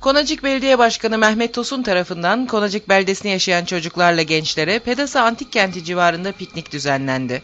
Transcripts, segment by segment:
Konacık Belediye Başkanı Mehmet Tosun tarafından Konacık beldesinde yaşayan çocuklarla gençlere Pedasa Antik Kenti civarında piknik düzenlendi.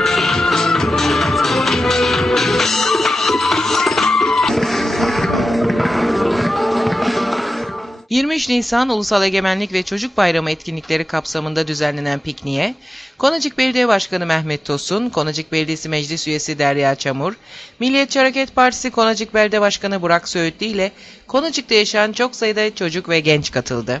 ...23 Nisan Ulusal Egemenlik ve Çocuk Bayramı etkinlikleri kapsamında düzenlenen pikniğe... ...Konacık Belediye Başkanı Mehmet Tosun, Konacık Belediyesi Meclis Üyesi Derya Çamur... ...Milliyetçi Hareket Partisi Konacık Belediye Başkanı Burak Söğütlü ile... ...Konacık'ta yaşayan çok sayıda çocuk ve genç katıldı.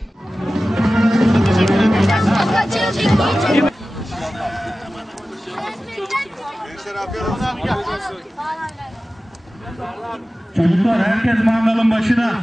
Çocuklar herkes mangalın başına.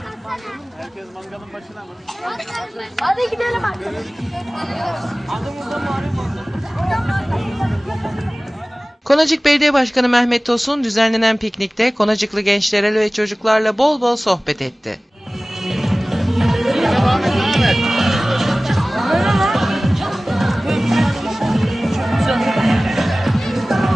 Hadi gidelim artık. Konacık Belediye Başkanı Mehmet Tosun düzenlenen piknikte Konacıklı gençlerle ve çocuklarla bol bol sohbet etti.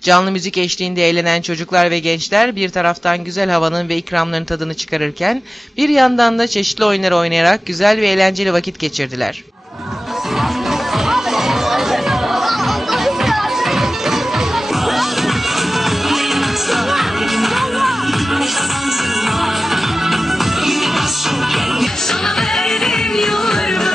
Canlı müzik eşliğinde eğlenen çocuklar ve gençler bir taraftan güzel havanın ve ikramların tadını çıkarırken bir yandan da çeşitli oyunlar oynayarak güzel ve eğlenceli vakit geçirdiler.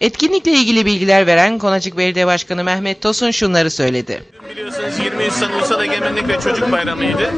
Etkinlikle ilgili bilgiler veren Konacık Belediye Başkanı Mehmet Tosun şunları söyledi. Biliyorsunuz 20 Nisan Ulusal Egemenlik ve Çocuk Bayramı'ydı.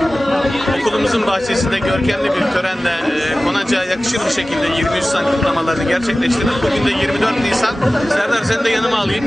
Okulumuzun bahçesinde görkemli bir törenle e, Konacık'a yakışır bir şekilde 23 Nisan kutlamalarını gerçekleştirdik. Bugün de 24 Nisan. Serdar seni de yanıma alayım.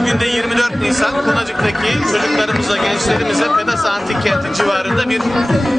Bugün de 24 Nisan Konacık'taki çocuklarımıza, gençlerimize Pedasa Antik Kenti civarında bir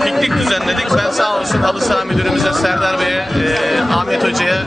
piknik düzenledik. Ben sağ olsun Halı Saha Müdürümüze, Serdar Bey'e, e, Ahmet Hoca'ya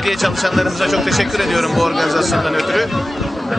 belediye çalışanlarımıza çok teşekkür ediyorum bu organizasyondan ötürü.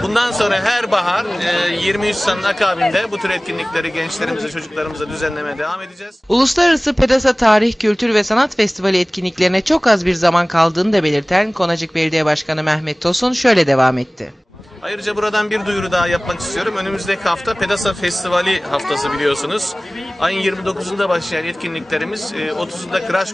Bundan sonra her bahar e, 23 Nisan'ın akabinde bu tür etkinlikleri gençlerimize, çocuklarımıza düzenlemeye devam edeceğiz. Uluslararası Pedasa Tarih, Kültür ve Sanat Festivali etkinliklerine çok az bir zaman kaldığını da belirten Konacık Belediye Başkanı Mehmet Tosun şöyle devam etti. Ayrıca buradan bir duyuru daha yapmak istiyorum. Önümüzdeki hafta Pedasa Festivali haftası biliyorsunuz. Ayın 29'unda başlayan etkinliklerimiz e, 30'unda Crash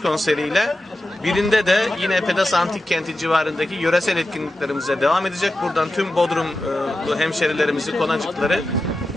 konseriyle Birinde de yine Pedas Antik Kenti civarındaki yöresel etkinliklerimize devam edecek. Buradan tüm Bodrumlu e, hemşerilerimizi, konacıkları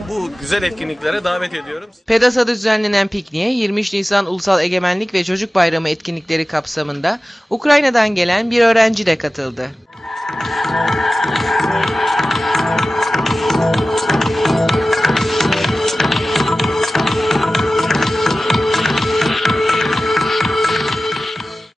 bu güzel etkinliklere davet ediyorum. Pedasa'da düzenlenen pikniğe 23 Nisan Ulusal Egemenlik ve Çocuk Bayramı etkinlikleri kapsamında Ukrayna'dan gelen bir öğrenci de katıldı.